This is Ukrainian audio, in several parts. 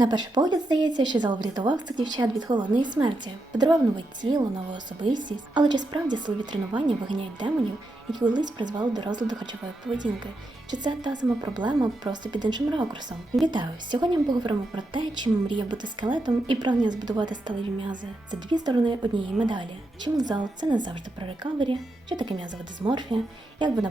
На перший погляд здається, що зал врятував цих дівчат від холодної смерті, подарував нове тіло, нову особистість. Але чи справді силові тренування виганяють демонів, які колись призвели до розладу харчової поведінки? Чи це та сама проблема просто під іншим ракурсом? Вітаю! Сьогодні ми поговоримо про те, чим мрія бути скелетом і прагнення збудувати сталеві м'язи. Це дві сторони однієї медалі. Чому зал це не завжди про рекавері, що таке м'язова дисморфія, як вона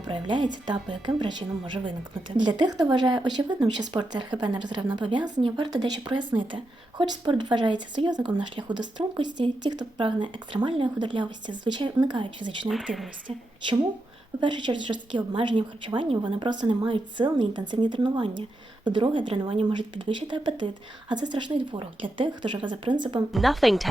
проявляється та по яким причинам може виникнути. Для тих, хто вважає очевидним, що спорт це РХП нерозривне пов'язання, варто дещо прояснити. Хоч спорт вважається союзником на шляху до стрункості, ті, хто прагне екстремальної худорлявості, зазвичай уникають фізичної активності. Чому? По-перше, через жорсткі обмеження в харчуванні вони просто не мають сил на інтенсивні тренування. По-друге, тренування можуть підвищити апетит, а це страшний творог для тих, хто живе за принципом Nothing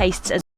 tastes as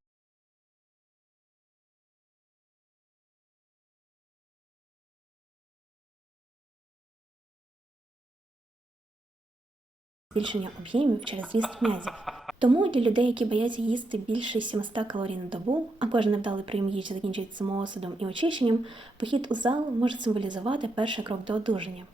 збільшення об'ємів через ріст м'язів. Тому для людей, які бояться їсти більше 700 калорій на добу, а кожен невдалий прийом їжі закінчується самоосудом і очищенням, похід у зал може символізувати перший крок до одужання.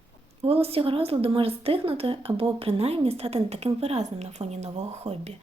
Голос цього розладу може стигнути або принаймні стати не таким виразним на фоні нового хобі.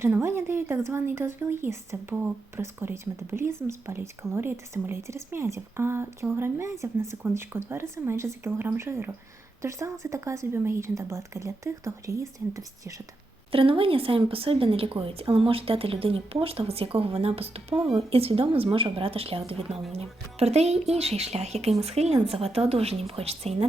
Тренування дають так званий дозвіл їсти, бо прискорюють метаболізм, спалюють калорії та стимулюють ріст м'язів, а кілограм м'язів на секундочку два рази менше за кілограм жиру. Тож зал це така собі магічна таблетка для тих, хто хоче їсти і не товстішати. Тренування самі по собі не лікують, але можуть дати людині поштовх, з якого вона поступово і свідомо зможе обрати шлях до відновлення. Проте є інший шлях, який ми схильні називати одужанням, хоч це і не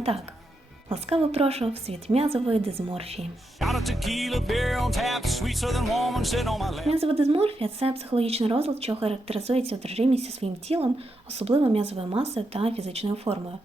так. Ласкаво прошу в світ м'язової дизморфії. М'язова дизморфія це психологічний розлад, що характеризується одержимістю своїм тілом, особливо м'язовою масою та фізичною формою.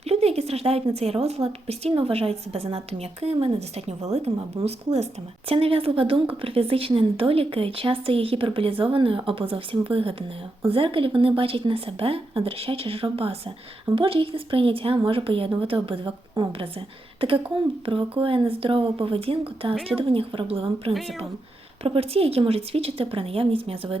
Люди, які страждають на цей розлад, постійно вважають себе занадто м'якими, недостатньо великими або мускулистими. Ця нав'язлива думка про фізичні недоліки часто є гіперболізованою або зовсім вигаданою. У зеркалі вони бачать не себе, а дрощачі жробаси, або ж їхнє сприйняття може поєднувати обидва образи. Таке комбо провокує нездорову поведінку та слідування хворобливим принципам, пропорції, які можуть свідчити про наявність м'язової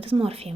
дисморфії.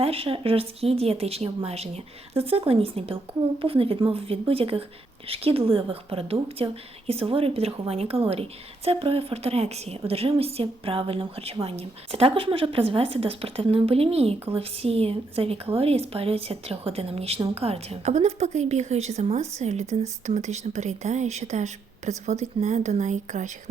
Перше жорсткі дієтичні обмеження, зацикленість на білку, повна відмова від будь-яких шкідливих продуктів і суворе підрахування калорій. Це прояв орторексії, одержимості правильним харчуванням. Це також може призвести до спортивної булімії, коли всі зайві калорії спалюються трьохгодинним нічним кардіо. Або навпаки, бігаючи за масою, людина систематично переїдає, що теж призводить не до найкращих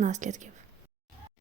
наслідків.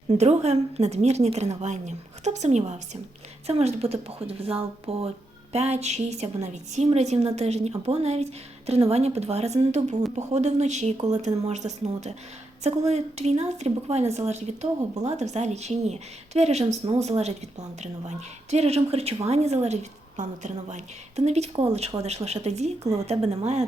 Друге надмірні тренування. Хто б сумнівався? Це можуть бути походи в зал по 5, 6 або навіть 7 разів на тиждень, або навіть тренування по 2 рази на добу, походи вночі, коли ти не можеш заснути. Це коли твій настрій буквально залежить від того, була ти в залі чи ні. Твій режим сну залежить від плану тренувань, твій режим харчування залежить від плану тренувань. Ти навіть в коледж ходиш лише тоді, коли у тебе немає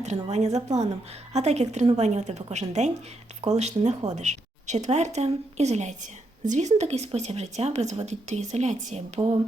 тренування за планом. А так як тренування у тебе кожен день, в коледж ти не ходиш. Четверте ізоляція. Звісно, такий спосіб життя призводить до ізоляції, бо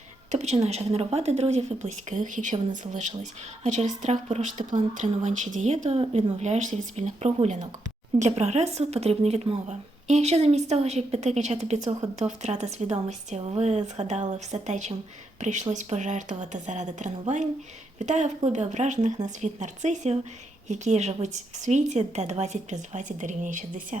ти починаєш ігнорувати друзів і близьких, якщо вони залишились, а через страх порушити план тренувань чи дієту відмовляєшся від спільних прогулянок. Для прогресу потрібна відмова. І якщо замість того, щоб піти качати біцуху до втрати свідомості, ви згадали все те, чим прийшлось пожертвувати заради тренувань, вітаю в клубі ображених на світ нарцисів, які живуть в світі, де 20 плюс 20 дорівнює 60.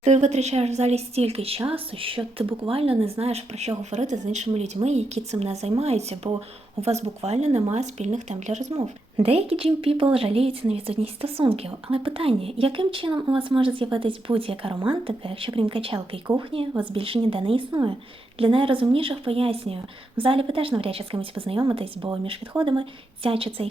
Ти витрачаєш в залі стільки часу, що ти буквально не знаєш про що говорити з іншими людьми, які цим не займаються, бо у вас буквально немає спільних тем для розмов. Деякі джим піпл жаліються на відсутність стосунків, але питання, яким чином у вас може з'явитись будь-яка романтика, якщо крім качалки й кухні, у вас більше ніде не існує? Для найрозумніших пояснюю, в залі ви теж навряд чи з кимось познайомитесь, бо між підходами ця чи цей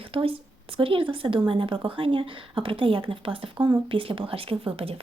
хтось скоріш за все думає не про кохання, а про те, як не впасти в кому після болгарських випадів.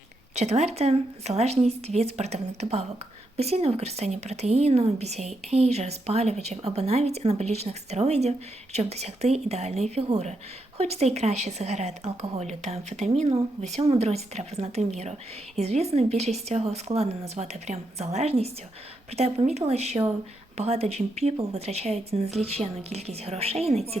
Четверте залежність від спортивних добавок. Постійне використання протеїну, BCAA, жироспалювачів або навіть анаболічних стероїдів, щоб досягти ідеальної фігури. Хоч це й краще сигарет, алкоголю та амфетаміну, в усьому друзі треба знати міру. І звісно, більшість цього складно назвати прям залежністю. Проте я помітила, що багато джим people витрачають незліченну кількість грошей на ці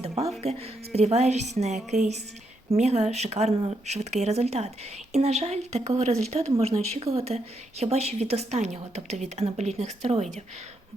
добавки, сподіваючись на якийсь мега шикарно швидкий результат. І, на жаль, такого результату можна очікувати хіба що від останнього, тобто від анаболітних стероїдів.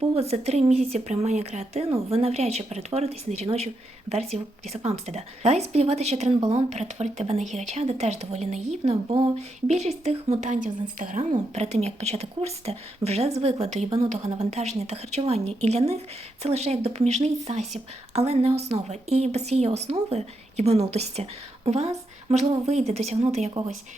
бо за три місяці приймання креатину ви навряд чи перетворитесь на жіночу версію Кріса Памстеда. Та й сподіватися, що тренбалон перетворить тебе на гігачада теж доволі наївно, бо більшість тих мутантів з інстаграму перед тим як почати курсити, вже звикла до їбанутого навантаження та харчування, і для них це лише як допоміжний засіб, але не основа. І без цієї основи їбанутості у вас можливо вийде досягнути якогось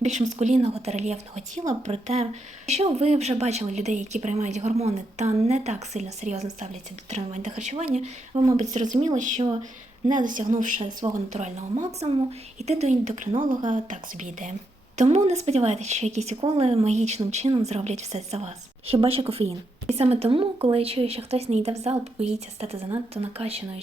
більш мускулінного та рельєфного тіла. Проте, якщо ви вже бачили людей, які приймають гормони та не так сильно серйозно ставляться до тренувань та харчування, ви, мабуть, зрозуміли, що не досягнувши свого натурального максимуму, йти до ендокринолога так собі йде. Тому не сподівайтеся, що якісь уколи магічним чином зроблять все за вас. Хіба що кофеїн. І саме тому, коли я чую, що хтось не йде в зал, бо боїться стати занадто накачаною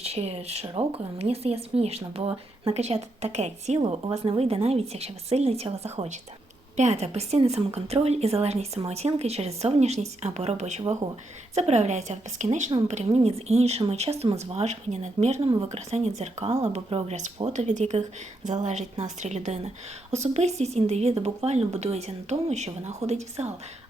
чи широкою, мені стає смішно, бо накачати таке тіло у вас не вийде навіть, якщо ви сильно цього захочете. П'яте постійний самоконтроль і залежність самооцінки через зовнішність або робочу вагу. Це проявляється в безкінечному порівнянні з іншими, частому зважуванні, надмірному використанні дзеркал або прогрес фото, від яких залежить настрій людини. Особистість індивіда буквально будується на тому, що вона ходить в зал,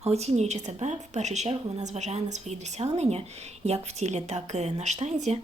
а оцінюючи себе, в першу чергу вона зважає на свої досягнення, як в тілі, так і на штанзі,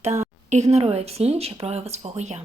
та ігнорує всі інші прояви свого я.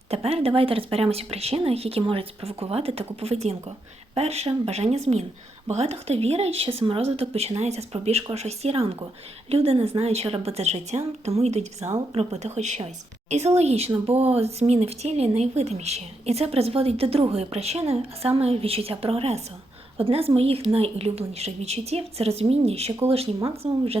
Тепер давайте розберемось у причинах, які можуть спровокувати таку поведінку. Перше бажання змін. Багато хто вірить, що саморозвиток починається з пробіжку о 6 ранку. Люди не знають, що робити з життям, тому йдуть в зал робити хоч щось. І це логічно, бо зміни в тілі найвидиміші. І це призводить до другої причини, а саме відчуття прогресу. Одне з моїх найулюбленіших відчуттів це розуміння, що колишній максимум вже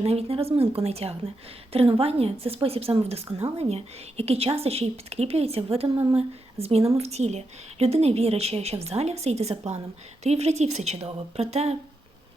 навіть на розминку не тягне. Тренування це спосіб самовдосконалення, який часто ще й підкріплюється видимими змінами в тілі. Людина вірить, що в залі все йде за планом, то і в житті все чудово. Проте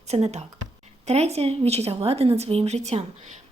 це не так. Третє відчуття влади над своїм життям.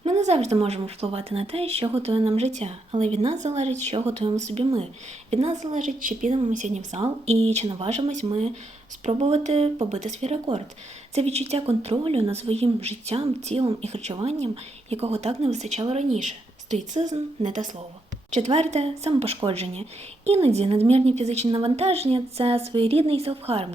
Ми не завжди можемо впливати на те, що готує нам життя, але від нас залежить, що готуємо собі ми. Від нас залежить, чи підемо ми сьогодні в зал і чи наважимось ми спробувати побити свій рекорд. Це відчуття контролю над своїм життям, тілом і харчуванням, якого так не вистачало раніше. Стоїцизм не те слово. Четверте самопошкодження. Іноді надмірні фізичні навантаження це своєрідний селфхарм,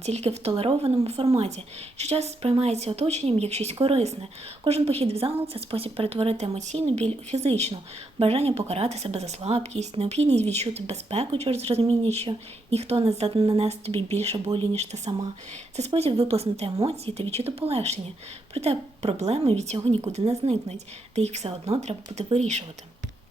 тільки в толерованому форматі, що часто сприймається оточенням як щось корисне. Кожен похід в зал це спосіб перетворити емоційну біль у фізичну, бажання покарати себе за слабкість, необхідність відчути безпеку через розуміння, що ніхто не здатний нанести тобі більше болю, ніж ти сама. Це спосіб виплеснути емоції та відчути полегшення. Проте проблеми від цього нікуди не зникнуть, та їх все одно треба буде вирішувати.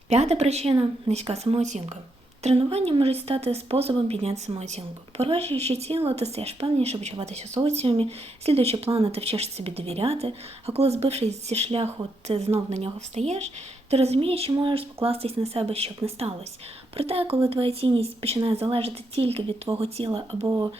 П'ята причина низька самооцінка. Тренування можуть стати способом підняти самооцінку. Покращуючи тіло, ти стаєш певніше почуватися у соціумі, слідуючи плану, ти вчишся собі довіряти, а коли збившись зі шляху, ти знов на нього встаєш, ти розумієш, що можеш покластись на себе, щоб не сталося. Проте, коли твоя цінність починає залежати тільки від твого тіла або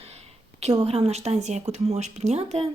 кілограм на штанзі, яку ти можеш підняти,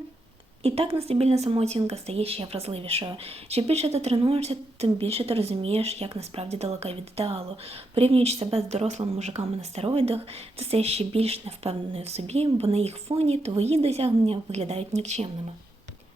і так нестабільна самооцінка стає ще вразливішою. Чим більше ти тренуєшся, тим більше ти розумієш, як насправді далека від ідеалу. Порівнюючи себе з дорослими мужиками на стероїдах, ти стаєш ще більш невпевненою в собі, бо на їх фоні твої досягнення виглядають нікчемними.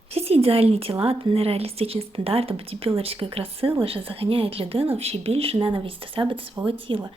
Всі ці ідеальні тіла та нереалістичні стандарти бодібілерської краси лише заганяють людину в ще більшу ненависть до себе та свого тіла.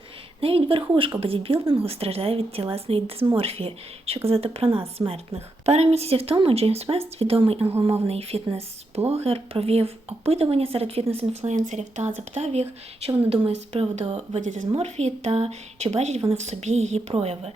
Навіть верхушка бодібілдингу страждає від тілесної дисморфії, що казати про нас, смертних. Пару місяців тому Джеймс Вест, відомий англомовний фітнес-блогер, провів опитування серед фітнес-інфлюенсерів та запитав їх, що вони думають з приводу бодідисморфії та чи бачать вони в собі її прояви.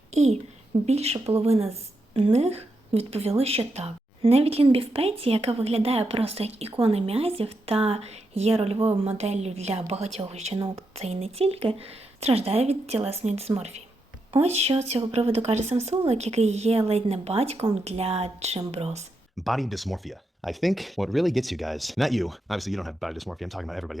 І більша половина з них відповіли, що так. Навіть Лін Біфпеті, яка виглядає просто як ікона м'язів та є рольовою моделлю для багатьох жінок, та й не тільки, страждає від тілесної дисморфії. Ось що з цього приводу каже сам Сулик, який є ледь не батьком для Джим Брос. body dysmorphia. I think what really gets you guys, not you, obviously you don't have body dysmorphia, I'm talking about everybody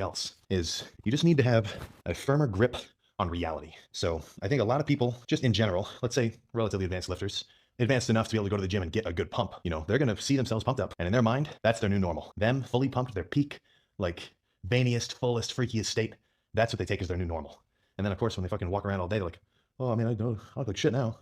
else, is you just need to have a firmer grip on reality. So I think a lot of people, just in general, let's say relatively advanced lifters, advanced enough to be able to go to the gym and get a good pump, you know, they're going to see themselves pumped up. And in their mind, that's their new normal. Them fully pumped, their peak, like veiniest, fullest, freakiest state, that's what they take as their new normal. And then, of course, when they fucking walk around all day, they're like, oh, I mean, I, know, I look like shit now.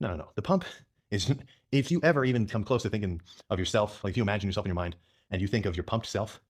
No, no, no. The pump is if you ever even come close to thinking of yourself, like if you imagine yourself in your mind and you think of your pumped self,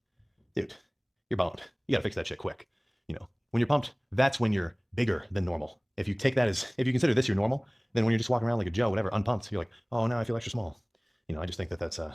dude, you're boned. You gotta fix that shit quick. You know, when you're pumped, that's when you're bigger than normal. If you take that as if you consider this your normal, then when you're just walking around like a Joe, whatever, unpumped, you're like, oh, now I feel extra small. You know, I just think that that's uh,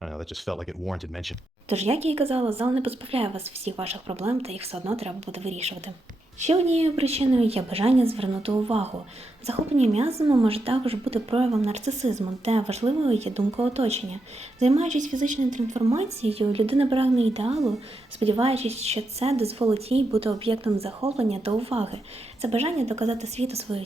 I don't know, that just felt like it warranted mention. Тож, як я і казала, зал не позбавляє вас всіх ваших проблем, та їх все одно треба буде вирішувати. Ще однією причиною є бажання звернути увагу. Захоплення м'язами може також бути проявом нарцисизму, де важливою є думка оточення. Займаючись фізичною трансформацією, людина прагне ідеалу, сподіваючись, що це дозволить їй бути об'єктом захоплення та уваги. Це бажання доказати світу свою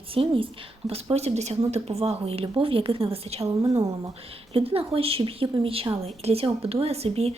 цінність або спосіб досягнути повагу і любов, яких не вистачало в минулому. Людина хоче, щоб її помічали, і для цього будує собі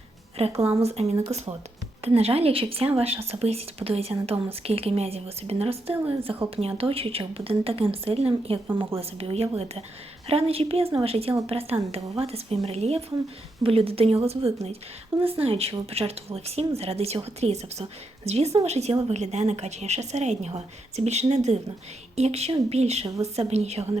рекламу з амінокислот. Та на жаль, якщо вся ваша особистість будується на тому, скільки м'язів ви собі наростили, захоплення оточуючих буде не таким сильним, як ви могли собі уявити. Рано чи пізно ваше тіло перестане дивувати своїм рельєфом, бо люди до нього звикнуть. Вони знають, що ви пожертвували всім заради цього тріцепсу. Звісно, ваше тіло виглядає накачаніше середнього. Це більше не дивно. І якщо більше ви з себе нічого не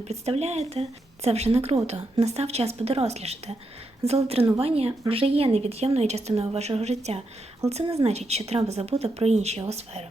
представляєте, це вже не круто. Настав час подорослішати. Зал тренування вже є невід'ємною частиною вашого життя, але це не значить, що треба забути про інші його сфери.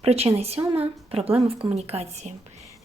Причина сьома проблеми в комунікації.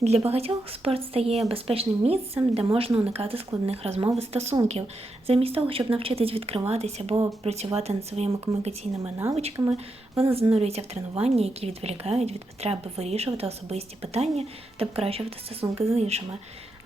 Для багатьох спорт стає безпечним місцем, де можна уникати складних розмов і стосунків. Замість того, щоб навчитись відкриватися або працювати над своїми комунікаційними навичками, вони занурюються в тренування, які відволікають від потреби вирішувати особисті питання та покращувати стосунки з іншими.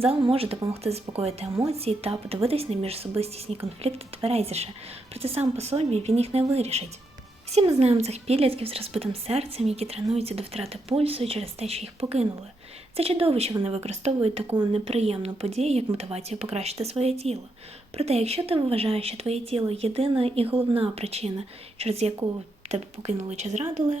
Зал може допомогти заспокоїти емоції та подивитись на міжособистісні конфлікти тверезіше, проте сам по собі він їх не вирішить. Всі ми знаємо цих підлітків з розбитим серцем, які тренуються до втрати пульсу через те, що їх покинули. Це чудово, що вони використовують таку неприємну подію, як мотивацію покращити своє тіло. Проте, якщо ти вважаєш, що твоє тіло єдина і головна причина, через яку тебе покинули чи зрадили,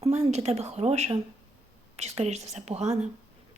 у мене для тебе хороша, чи скоріш за все погана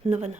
новина.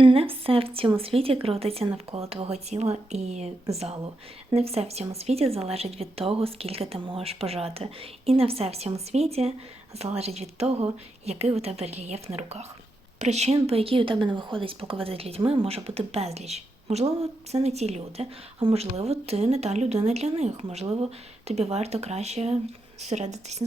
Не все в цьому світі крутиться навколо твого тіла і залу. Не все в цьому світі залежить від того, скільки ти можеш пожати. І не все в цьому світі залежить від того, який у тебе рельєф на руках. Причин, по якій у тебе не виходить спілкуватися з людьми, може бути безліч. Можливо, це не ті люди, а можливо, ти не та людина для них. Можливо, тобі варто краще зосередитись на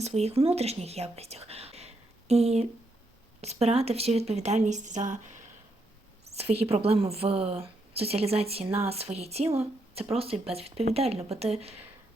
своїх внутрішніх якостях і збирати всю відповідальність за свої проблеми в соціалізації на своє тіло, це просто безвідповідально, бо ти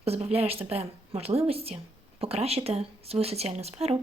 позбавляєш себе можливості покращити свою соціальну сферу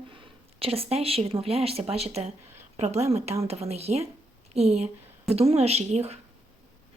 через те, що відмовляєшся бачити проблеми там, де вони є, і видумуєш їх,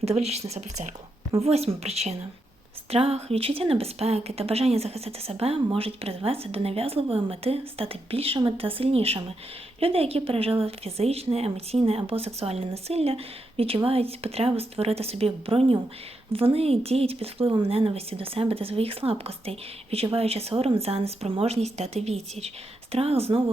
дивлячись на себе в церкву. Восьма причина. Страх, відчуття небезпеки та бажання захистити себе можуть призвести до нав'язливої мети стати більшими та сильнішими. Люди, які пережили фізичне, емоційне або сексуальне насилля, відчувають потребу створити собі броню. Вони діють під впливом ненависті до себе та своїх слабкостей, відчуваючи сором за неспроможність дати відсіч. Страх знову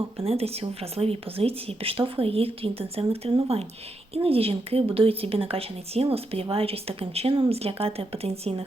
опинитися у вразливій позиції підштовхує їх до інтенсивних тренувань. Іноді жінки будують собі накачане тіло, сподіваючись таким чином злякати потенційних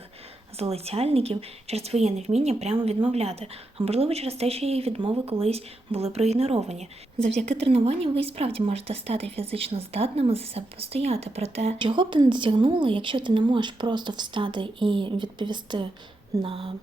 залицяльників через своє невміння прямо відмовляти, а можливо через те, що їх відмови колись були проігноровані. Завдяки тренуванням ви справді можете стати фізично здатними за себе постояти. Проте, чого б ти не досягнула, якщо ти не можеш просто встати і відповісти на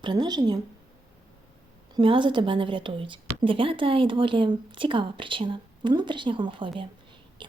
приниження, м'язи тебе не врятують. Дев'ята і доволі цікава причина внутрішня гомофобія.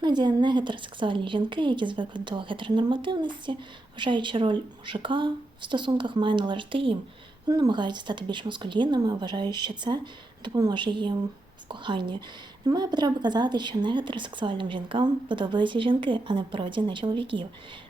Іноді негетеросексуальні жінки, які звикли до гетеронормативності, вважаючи роль мужика в стосунках має належати їм. Вони намагаються стати більш маскулінними, вважають, що це допоможе їм в коханні. Немає потреби казати, що негетеросексуальним жінкам подобаються жінки, а не природі не чоловіків.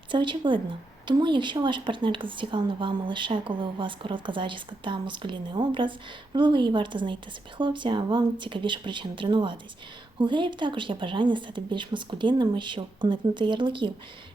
Це очевидно. Тому, якщо ваша партнерка зацікавлена вами лише коли у вас коротка зачіска та мускулінний образ, можливо, їй варто знайти собі хлопця, вам цікавіше причина тренуватись. У геїв також є бажання стати більш маскулінними, щоб уникнути ярликів.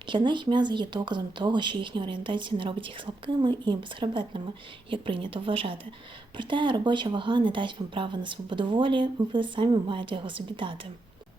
Для них м'язи є доказом того, що їхня орієнтація не робить їх слабкими і безхребетними, як прийнято вважати. Проте робоча вага не дасть вам права на свободу волі, ви самі маєте його собі дати.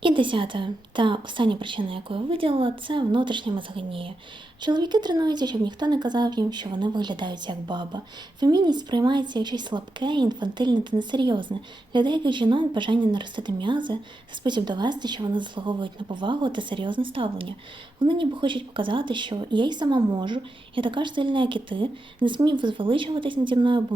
І десята та остання причина, яку я виділила, це внутрішня мизогонія. Чоловіки тренуються, щоб ніхто не казав їм, що вони виглядають як баба. Фемінність сприймається як щось слабке, інфантильне та несерйозне. Для деяких жінок бажання наростити м'язи це спосіб довести, що вони заслуговують на повагу та серйозне ставлення. Вони ніби хочуть показати, що я й сама можу, я така ж сильна, як і ти, не смій возвеличуватись наді мною, бо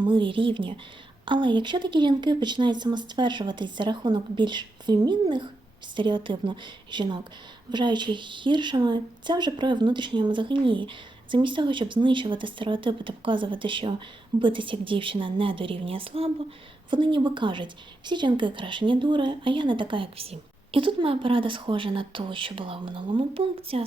ми рівні. Але якщо такі жінки починають самостверджуватись за рахунок більш фемінних, стереотипно жінок, вважаючи їх гіршими, це вже прояв внутрішньої мизогонії. Замість того, щоб знищувати стереотипи та показувати, що битися як дівчина не дорівнює слабо, вони ніби кажуть, всі жінки крашені дури, а я не така, як всі. І тут моя порада схожа на ту, що була в минулому пункті, а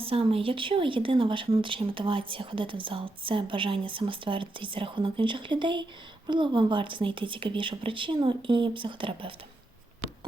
саме, якщо єдина ваша внутрішня мотивація ходити в зал це бажання самоствердитись за рахунок інших людей, можливо, вам варто знайти цікавішу причину і психотерапевта.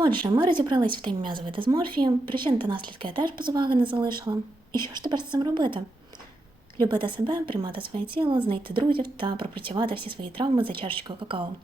Отже, ми розібрались в темі м'язової дисморфії, причин та наслідки я теж без уваги не залишила. І що ж тепер з цим робити? Любити себе, приймати своє тіло, знайти друзів та пропрацювати всі свої травми за чашечкою какао.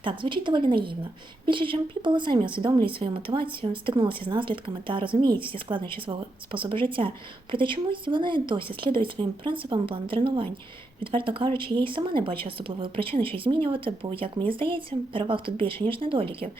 Так, звучить доволі наївно. Більше чим people самі усвідомлюють свою мотивацію, стикнулися з наслідками та розуміють всі складнощі свого способу життя. Проте чомусь вони досі слідують своїм принципам плану тренувань. Відверто кажучи, я й сама не бачу особливої причини щось змінювати, бо, як мені здається, переваг тут більше, ніж недоліків.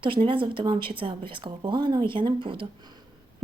Тож нав'язувати вам, чи це обов'язково погано, я не буду.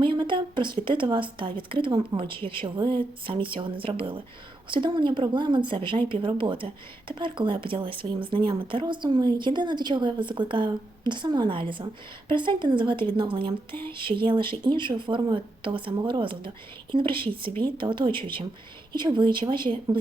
Моя мета просвітити вас та відкрити вам очі, якщо ви самі цього не зробили. Усвідомлення проблеми це вже й півроботи. Тепер, коли я поділилася своїми знаннями та роздумами, єдине до чого я вас закликаю до самоаналізу. Перестаньте називати відновленням те, що є лише іншою формою того самого розладу, і не брешіть собі та оточуючим. Якщо ви чи ваші близькі